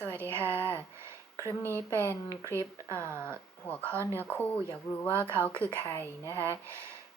สวัสดีค่ะ คลิปนี้เป็นคลิปหัวข้อเนื้อคู่ อยากรู้ว่าเขาคือใครนะคะ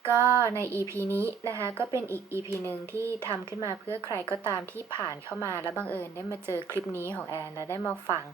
ก็ใน EP นี้นะคะก็เป็นอีก EP หนึ่งที่ทำขึ้นมาเพื่อใครก็ตามที่ผ่านเข้ามาแล้วบังเอิญได้มาเจอคลิปนี้ของแอนและได้มาฟัง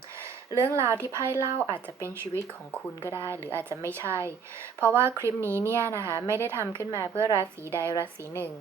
เรื่องราวที่ไพ่เล่าอาจจะเป็นชีวิตของคุณก็ได้ หรืออาจจะไม่ใช่ เพราะว่าคลิปนี้เนี่ยนะคะไม่ได้ทำขึ้นมาเพื่อราศีใดราศีหนึ่ง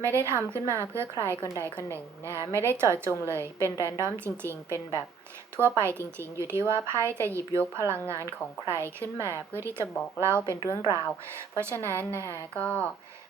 ไม่ได้ทำขึ้นมาเพื่อใครคนใดคนหนึ่งนะคะไม่ได้เจาะจงเลย เป็นแรนดอมจริง ๆ เป็นแบบทั่วไปจริง ๆ อยู่ที่ว่าไพ่จะหยิบยกพลังงานของใครขึ้นมา เพื่อที่จะบอกเล่าเป็นเรื่องราว เพราะฉะนั้นนะคะก็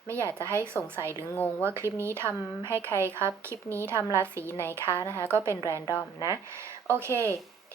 ไม่อยากจะให้สงสัยหรืองงว่าคลิปนี้ทำให้ใครครับ คลิปนี้ทำราศีไหนคะนะคะก็เป็นแรนดอมนะ โอเค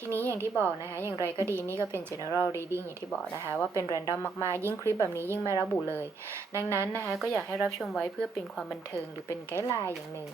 ทีนี้อย่างที่บอกนะคะ อย่างไรก็ดีนี่ก็เป็น general reading อย่างที่บอกนะคะ ว่าเป็น random มาก ๆ ยิ่งคลิปแบบนี้ยิ่งไม่ระบุเลย ดังนั้นนะคะก็อยากให้รับชมไว้เพื่อเป็นความบันเทิงหรือเป็นไกด์ไลน์อย่างหนึ่ง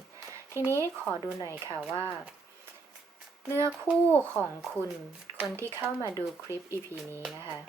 ทีนี้ขอดูหน่อยค่ะว่า เนื้อคู่ของคุณคนที่เข้ามาดูคลิป EP นี้นะคะ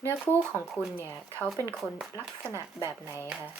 เนื้อคู่ของคุณเนี่ยเขาเป็นคนลักษณะแบบไหนคะ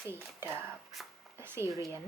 สี่ดาบ สี่เหรียญ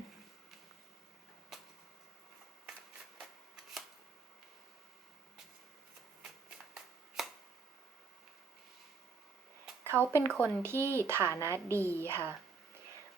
เขาเป็นคนที่ฐานะดีค่ะ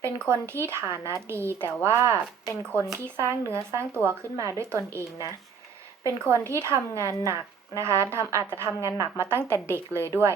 เป็นคนที่ฐานะดีแต่ว่าเป็นคนที่สร้างเนื้อสร้างตัวขึ้นมาด้วยตนเองนะ เป็นคนที่ทำงานหนักนะคะทำอาจจะทำงานหนักมาตั้งแต่เด็กเลยด้วย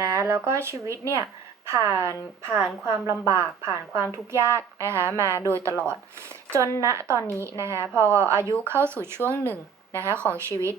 นะ แล้วก็ชีวิตเนี่ย ผ่านผ่านความลำบากผ่านความทุกข์ยากนะคะมาโดยตลอด จนณตอนนี้นะคะพออายุเข้าสู่ช่วงหนึ่งนะคะของชีวิต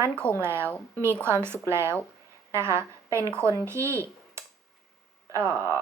มั่นคงแล้วมีความสุขแล้วนะคะเป็นคนที่เอ่อ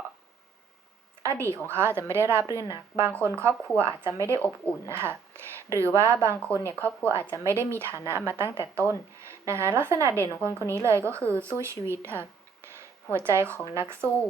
อดีตของเขาอาจจะไม่ได้ราบรื่นนะบางคนครอบครัวอาจจะไม่ได้อบอุ่นนะคะ หรือว่าบางคนเนี่ยครอบครัวอาจจะไม่ได้มีฐานะมาตั้งแต่ต้นนะคะลักษณะเด่นของคนคนนี้เลยก็คือสู้ชีวิตค่ะ หัวใจของนักสู้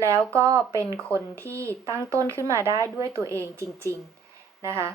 แล้วก็เป็นคนที่ตั้งต้นขึ้นมาได้ด้วยตัวเองจริง ๆ นะคะ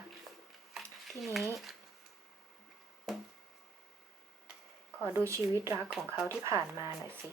ทีนี้ ขอดูชีวิตรักของเขาที่ผ่านมาหน่อยสิ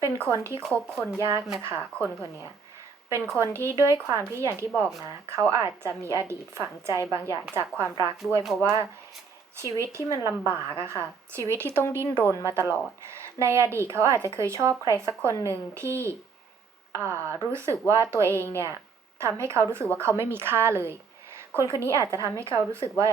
เป็นคนที่คบคนยากนะคะ คนคนเนี้ย เป็นคนที่ด้วยความที่อย่างที่บอกนะ เขาอาจจะมีอดีตฝังใจบางอย่างจากความรักด้วย เพราะว่าชีวิตที่มันลำบากอะค่ะ ชีวิตที่ต้องดิ้นรนมาตลอด ในอดีตเขาอาจจะเคยชอบใครสักคนหนึ่งที่รู้สึกว่าตัวเองเนี่ยทำให้เขารู้สึกว่าเขาไม่มีค่าเลย คนคนนี้อาจจะทำให้เขารู้สึกว่า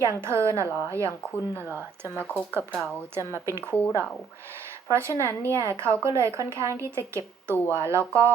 อย่างเธอน่ะเหรอ อย่างคุณน่ะเหรอ จะมาคบกับเรา จะมาเป็นคู่เรา เพราะฉะนั้นเนี่ยเขาก็เลยค่อนข้างที่จะเก็บตัวแล้วก็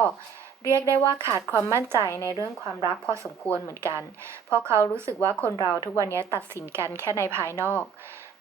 เรียกได้ว่าขาดความมั่นใจในเรื่องความรักพอสมควรเหมือนกัน เพราะเขารู้สึกว่าคนเราทุกวันนี้ตัดสินกันแค่ในภายนอก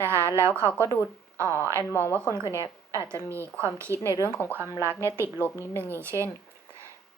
นะคะแล้วเขาก็ดูอ๋อแอนมองว่าคนคนนี้อาจจะมีความคิดในเรื่องของความรักเนี่ยติดลบนิดนึงอย่างเช่น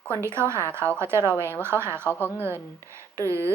คนที่เข้าหาเขาเขาจะระแวงว่าเขาหาเขาเพราะเงิน หรือ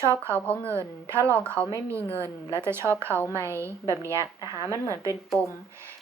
ชอบเขาเพราะเงิน ถ้าลองเขาไม่มีเงินแล้วจะชอบเขาไหมแบบเนี้ยนะคะ มันเหมือนเป็นปม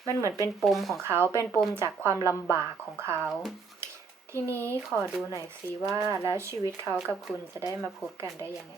มันเหมือนเป็นปมของเขา เป็นปมจากความลำบากของเขา ทีนี้ขอดูหน่อยสิว่าแล้วชีวิตเขากับคุณจะได้มาพบกันได้ยังไง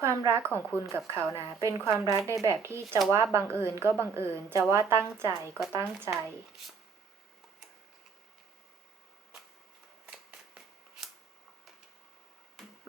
ความรักของคุณกับเขานะ เป็นความรักในแบบที่จะว่าบังเอิญก็บังเอิญ จะว่าตั้งใจก็ตั้งใจ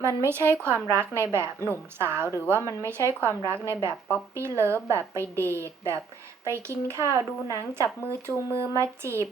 มันไม่ใช่ความรักในแบบหนุ่มสาว หรือว่ามันไม่ใช่ความรักในแบบป๊อปปี้เลิฟแบบไปเดท แบบไปกินข้าวดูหนังจับมือจูงมือมาจีบ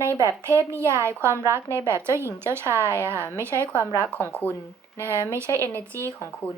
ในแบบเทพนิยายความรักในแบบเจ้าหญิงเจ้าชายอะค่ะไม่ใช่ความรักของคุณนะคะไม่ใช่ energy ของคุณ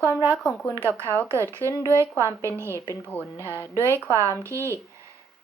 ความรักของคุณกับเขาเกิดขึ้นด้วยความเป็นเหตุเป็นผลค่ะด้วยความที่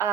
เอ่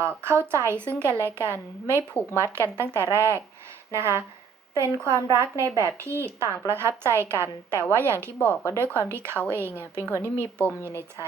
อเข้าใจซึ่งกันและกัน ไม่ผูกมัดกันตั้งแต่แรกนะคะ เป็นความรักในแบบที่ต่างประทับใจกัน แต่ว่าอย่างที่บอกว่าด้วยความที่เขาเองเป็นคนที่มีปมอยู่ในใจ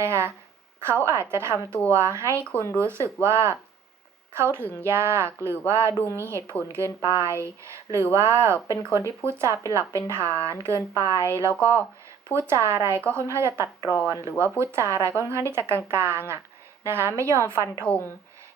นะคะเขาอาจจะทำตัวให้คุณรู้สึกว่าเข้าถึงยากหรือว่าดูมีเหตุผลเกินไป หรือว่าเป็นคนที่พูดจาเป็นหลักเป็นฐานเกินไป แล้วก็พูดจาอะไรก็ค่อนข้างจะตัดรอน หรือว่าพูดจาอะไรก็ค่อนข้างที่จะกลางๆอะนะคะไม่ยอมฟันธง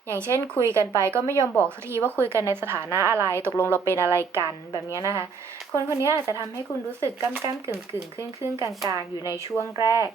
อย่างเช่นคุยกันไปก็ไม่ยอมบอกสักทีว่าคุยกันในสถานะอะไรตกลงเราเป็นอะไรกันแบบนี้นะคะ คนคนนี้อาจจะทำให้คุณรู้สึกก้ำก้ำกึ่งกึ่งขึ้นขึ้นกลางๆ อยู่ในช่วงแรก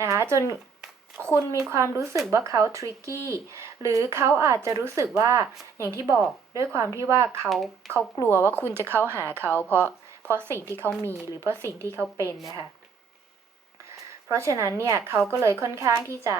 นะคะจนคุณมีความรู้สึกว่าเขาทริกกี้หรือเขาอาจจะรู้สึกว่าอย่างที่บอกด้วยความที่ว่าเขาเขากลัวว่าคุณจะเข้าหาเขาเพราะเพราะสิ่งที่เขามีหรือเพราะสิ่งที่เขาเป็นนะคะเพราะฉะนั้นเนี่ยเขาก็เลยค่อนข้างที่จะ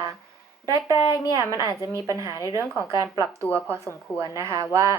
แรกๆเนี่ยมันอาจจะมีปัญหาในเรื่องของการปรับตัวพอสมควรนะคะว่า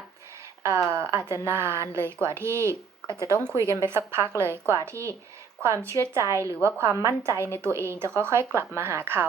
เอ่อาจจะนานเลยกว่าที่อาจจะต้องคุยกันไปสักพักเลยกว่าที่ความเชื่อใจหรือว่าความมั่นใจในตัวเองจะค่อยๆ กลับมาหาเขา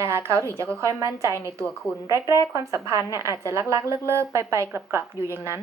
นะคะเขาถึงจะค่อยๆ มั่นใจในตัวคุณ แรก ๆ ความสัมพันธ์เนี่ยอาจจะลักๆเลิกๆ ไปๆกลับๆอยู่อย่างนั้น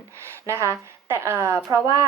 นะคะ แต่เพราะว่า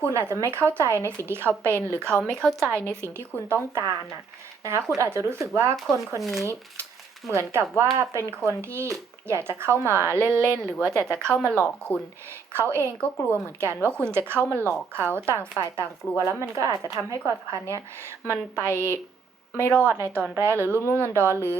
คุณอาจจะไม่เข้าใจในสิ่งที่เขาเป็น หรือเขาไม่เข้าใจในสิ่งที่คุณต้องการน่ะนะคะ คุณอาจจะรู้สึกว่าคนคนนี้ เหมือนกับว่าเป็นคนที่อยากจะเข้ามาเล่นๆ หรือว่าอยากจะเข้ามาหลอกคุณ เขาเองก็กลัวเหมือนกันว่าคุณจะเข้ามาหลอกเขาต่างฝ่ายต่างกลัว แล้วมันก็อาจจะทำให้ความสัมพันธ์เนี้ยมันไปไม่รอดในตอนแรกหรือรุ่มรุ่มดอนดอนหรือ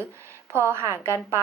พอห่างกันไป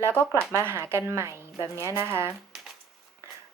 แล้วก็กลับมาหากันใหม่แบบนี้นะคะ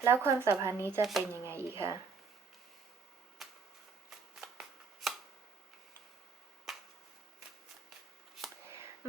แล้วความสัมพันธ์นี้จะเป็นยังไงอีกคะ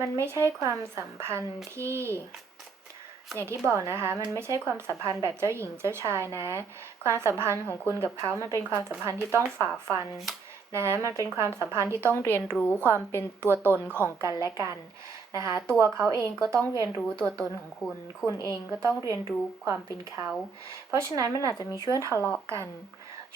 มันไม่ใช่ความสัมพันธ์ที่ อย่างที่บอกนะคะ มันไม่ใช่ความสัมพันธ์แบบเจ้าหญิงเจ้าชายนะ ความสัมพันธ์ของคุณกับเขามันเป็นความสัมพันธ์ที่ต้องฝ่าฟันนะคะมันเป็นความสัมพันธ์ที่ต้องเรียนรู้ความเป็นตัวตนของกันและกันนะคะตัวเขาเองก็ต้องเรียนรู้ตัวตนของคุณ คุณเองก็ต้องเรียนรู้ความเป็นเขา เพราะฉะนั้นมันอาจจะมีช่วงทะเลาะกัน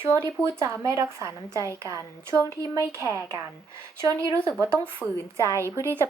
ช่วงที่พูดจาไม่รักษาน้ำใจกัน ช่วงที่ไม่แคร์กัน ช่วงที่รู้สึกว่าต้องฝืนใจเพื่อที่จะ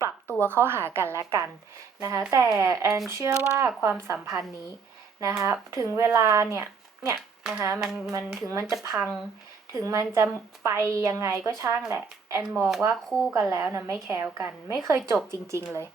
ปรับตัวเข้าหากันและกันนะคะแต่แอนเชื่อว่าความสัมพันธ์นี้นะคะถึงเวลาเนี่ยเนี่ยนะคะมันมันถึงมันจะพัง ถึงมันจะไปยังไงก็ช่างแหละ แอนมองว่าคู่กันแล้วนะไม่แคล้วกัน ไม่เคยจบจริง ๆ เลย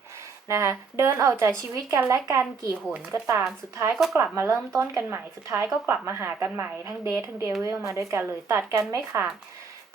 นะคะเดินออกจากชีวิตกันและกันกี่หนก็ตามสุดท้ายก็กลับมาเริ่มต้นกันใหม่ สุดท้ายก็กลับมาหากันใหม่ทั้งเดททั้งเดวิลมาด้วยกันเลยตัดกันไม่ขาด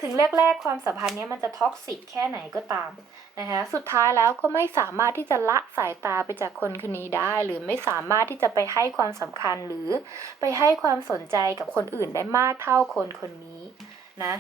ถึงแรกๆความสัมพันธ์นี้มันจะท็อกซิกแค่ไหนก็ตามนะคะสุดท้ายแล้วก็ไม่สามารถที่จะละสายตาไปจากคนคนนี้ได้ หรือไม่สามารถที่จะไปให้ความสำคัญหรือไปให้ความสนใจกับคนอื่นได้มากเท่าคนคนนี้นะ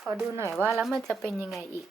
ขอดูหน่อยว่าแล้วมันจะเป็นยังไงอีก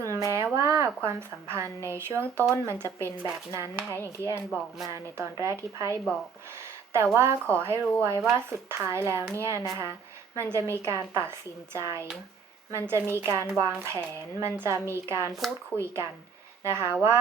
ถึงแม้ว่าความสัมพันธ์ในช่วงต้นมันจะเป็นแบบนั้นนะคะอย่างที่แอนบอกมาในตอนแรกที่ไพ่บอก แต่ว่าขอให้รู้ไว้ว่าสุดท้ายแล้วเนี่ยนะคะ มันจะมีการตัดสินใจ มันจะมีการวางแผน มันจะมีการพูดคุยกันนะคะว่า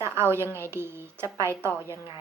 จะเอายังไงดี จะไปต่อยังไง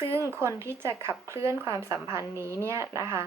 ซึ่งคนที่จะขับเคลื่อนความสัมพันธ์นี้เนี่ยนะคะ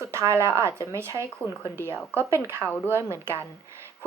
สุดท้ายแล้วอาจจะไม่ใช่คุณคนเดียว ก็เป็นเขาด้วยเหมือนกัน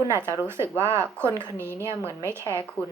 คุณอาจจะรู้สึกว่าคนคนนี้เนี่ยเหมือนไม่แคร์คุณ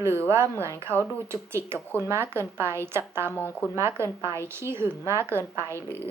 หรือว่าเหมือนเขาดูจุกจิกกับคุณมากเกินไป จับตามองคุณมากเกินไป ขี้หึงมากเกินไป หรือ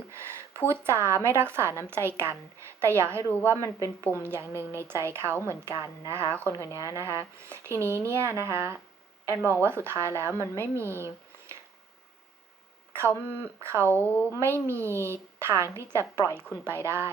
พูดจาไม่รักษาน้ำใจกัน แต่อยากให้รู้ว่ามันเป็นปุ่มอย่างหนึ่งในใจเขาเหมือนกันนะคะ คนคนนี้นะคะ ทีนี้เนี่ยนะคะแอนมองว่าสุดท้ายแล้วมันไม่มี เขาเขาไม่มีทางที่จะปล่อยคุณไปได้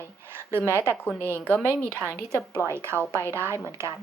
หรือแม้แต่คุณเองก็ไม่มีทางที่จะปล่อยเขาไปได้เหมือนกัน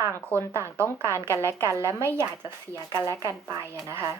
ต่างคนต่างต้องการกันและกัน และไม่อยากจะเสียกันและกันไปอะนะคะ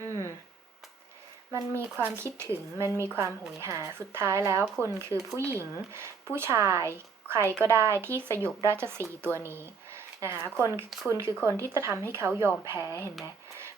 อืม มันมีความคิดถึงมันมีความหุยหาสุดท้ายแล้วคุณคือผู้หญิง ผู้ชาย ใครก็ได้ที่สยบราชสีตัวนี้นะคะคนคุณคือคนที่จะทำให้เขายอมแพ้เห็นไหม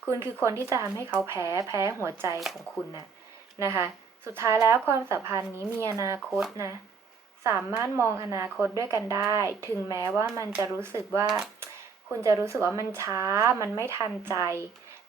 คุณคือคนที่จะทำให้เขาแพ้แพ้หัวใจของคุณนะนะคะ สุดท้ายแล้วความสัมพันธ์นี้มีอนาคตนะ สามารถมองอนาคตด้วยกันได้ ถึงแม้ว่ามันจะรู้สึกว่า คุณจะรู้สึกว่ามันช้ามันไม่ทันใจ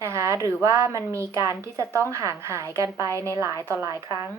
นะคะหรือว่ามันมีการที่จะต้องห่างหายกันไปในหลายต่อหลายครั้ง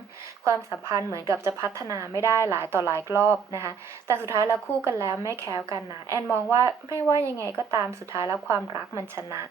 ความสัมพันธ์เหมือนกับจะพัฒนาไม่ได้หลายต่อหลายรอบนะคะแต่สุดท้ายแล้วคู่กันแล้วไม่แคล้วกันนะแอนมองว่าไม่ว่ายังไงก็ตามสุดท้ายแล้วความรักมันชนะ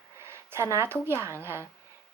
ชนะทุกอย่างค่ะ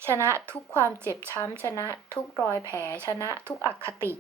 ชนะทุกความเจ็บช้ำ ชนะทุกรอยแผล ชนะทุกอคติ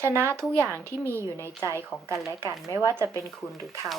ชนะทุกอย่างที่มีอยู่ในใจของกันและกัน ไม่ว่าจะเป็นคุณหรือเขา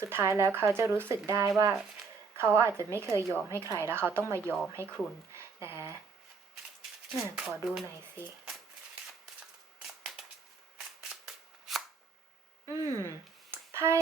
สุดท้ายแล้วเขาจะรู้สึกได้ว่า เขาอาจจะไม่เคยยอมให้ใครแล้วเขาต้องมายอมให้คุณนะฮะน่ะขอดูหน่อยสิอืมไพ่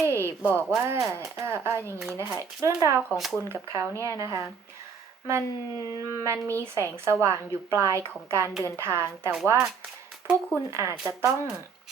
บอกว่าเออเอออย่างนี้นะคะ เรื่องราวของคุณกับเขาเนี่ยนะคะ มันมันมีแสงสว่างอยู่ปลายของการเดินทาง แต่ว่าพวกคุณอาจจะต้อง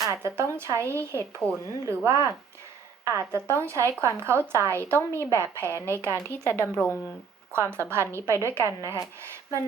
อาจจะต้องใช้เหตุผลหรือว่าอาจจะต้องใช้ความเข้าใจต้องมีแบบแผนในการที่จะดำรงความสัมพันธ์นี้ไปด้วยกันนะคะมัน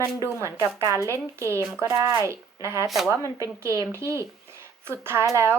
มันดูเหมือนกับการเล่นเกมก็ได้นะคะแต่ว่ามันเป็นเกมที่สุดท้ายแล้ว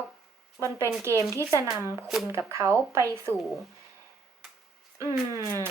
มันเป็นเกมที่จะนำคุณกับเขาไปสู่ อืม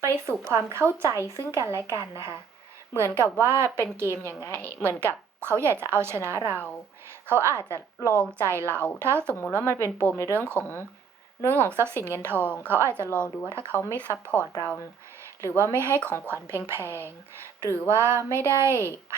ไปสู่ความเข้าใจซึ่งกันและกันนะคะ เหมือนกับว่าเป็นเกมยังไง เหมือนกับเขาอยากจะเอาชนะเรา เขาอาจจะลองใจเรา ถ้าสมมุติว่ามันเป็นปมในเรื่องของเรื่องของทรัพย์สินเงินทอง เขาอาจจะลองดูว่าถ้าเขาไม่ซัพพอร์ตเรา หรือว่าไม่ให้ของขวัญแพงๆ หรือว่าไม่ได้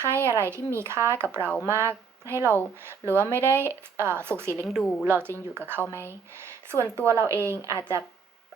ให้อะไรที่มีค่ากับเรามากให้เรา หรือว่าไม่ได้สุขสีเลี้ยงดู เราจะยังอยู่กับเขาไหม ส่วนตัวเราเองอาจจะ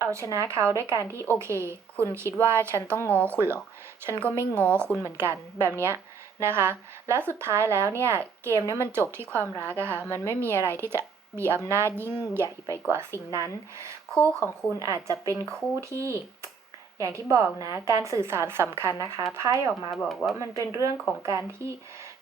เอาชนะเขาด้วยการที่โอเค คุณคิดว่าฉันต้องง้อคุณเหรอ ฉันก็ไม่ง้อคุณเหมือนกันแบบเนี้ยนะคะ แล้วสุดท้ายแล้วเนี่ยเกมเนี้ยมันจบที่ความรักอะค่ะ มันไม่มีอะไรที่จะมีอำนาจยิ่งใหญ่ไปกว่าสิ่งนั้น คู่ของคุณอาจจะเป็นคู่ที่อย่างที่บอกนะ การสื่อสารสำคัญนะคะไพ่ออกมาบอกว่ามันเป็นเรื่องของการที่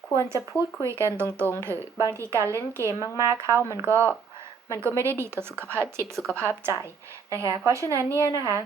ควรจะพูดคุยกันตรงๆเถอะ บางทีการเล่นเกมมากๆเข้ามันก็ มันก็ไม่ได้ดีต่อสุขภาพจิตสุขภาพใจนะคะ เพราะฉะนั้นเนี่ยนะคะ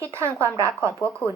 ทิศทางความรักของพวกคุณ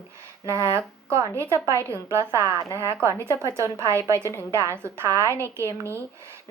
นะคะ ก่อนที่จะไปถึงปราสาทนะคะก่อนที่จะผจญภัยไปจนถึงด่านสุดท้ายในเกมนี้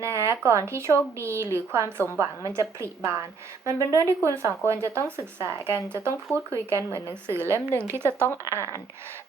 นะคะก่อนที่โชคดีหรือความสมหวังมันจะผลิบาน มันเป็นเรื่องที่คุณสองคนจะต้องศึกษากันจะต้องพูดคุยกันเหมือนหนังสือเล่มหนึ่งที่จะต้องอ่าน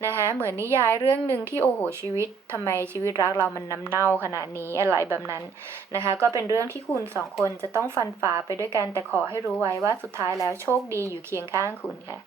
นะคะเหมือนนิยายเรื่องหนึ่งที่โอ้โหชีวิตทำไมชีวิตรักเรามันน้ำเน่าขนาดนี้อะไรแบบนั้นนะคะก็เป็นเรื่องที่คุณสองคนจะต้องฟันฝ่าไปด้วยกันแต่ขอให้รู้ไว้ว่าสุดท้ายแล้วโชคดีอยู่เคียงข้างคุณค่ะ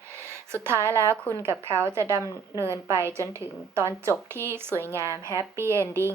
สุดท้ายแล้วคุณกับเขาจะดำเนินไปจนถึงตอนจบที่สวยงามแฮปปี้เอนดิ้ง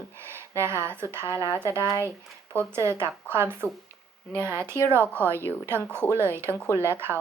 นะคะ สุดท้ายแล้วจะได้พบเจอกับความสุข นะคะที่รอคอยอยู่ทั้งคู่เลยทั้งคุณและเขา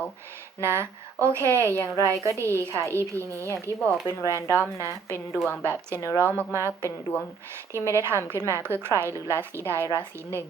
นะ โอเค อย่างไรก็ดีค่ะ EP นี้อย่างที่บอกเป็น random นะ เป็นดวงแบบ general มากๆ เป็นดวงที่ไม่ได้ทำขึ้นมาเพื่อใครหรือราศีใดราศีหนึ่ง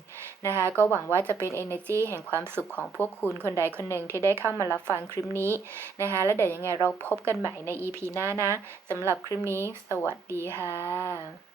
นะคะ ก็หวังว่าจะเป็น energy แห่งความสุขของพวกคุณคนใดคนหนึ่งที่ได้เข้ามารับฟังคลิปนี้นะคะ แล้วเดี๋ยวยังไงเราพบกันใหม่ใน EP หน้านะสำหรับคลิปนี้ สวัสดีค่ะ